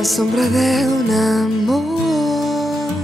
la sombra de un amor.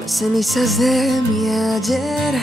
Las cenizas de mi ayer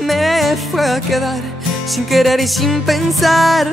me fue a quedar sin querer y sin pensar.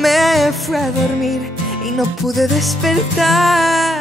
Me fue a dormir y no pude despertar.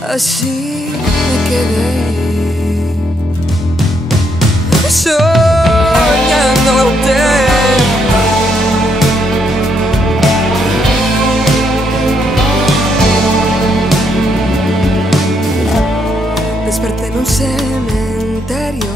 Así me quedé. Desperté en un cementerio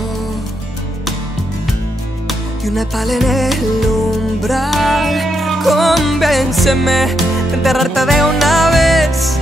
y una pala en el umbral. Convénceme de enterrarte de una vez.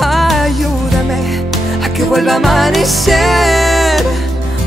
Ayúdame a que vuelva a amanecer,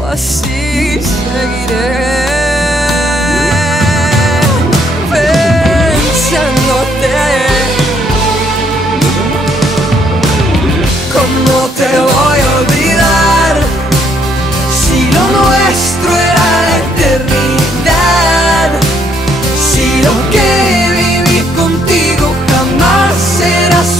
o así seguiré.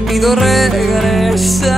Le pido regresarme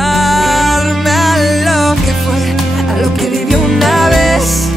a lo que fue, a lo que viví una vez,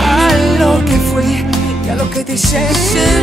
a lo que fui y a lo que te hice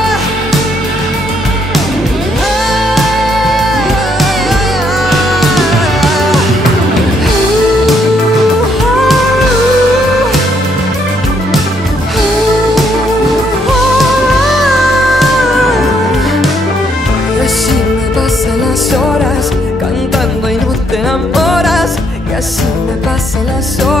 así me pasan las horas.